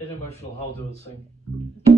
in emotional how do thing.